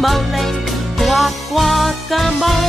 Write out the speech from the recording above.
guacamole, guac guacamole.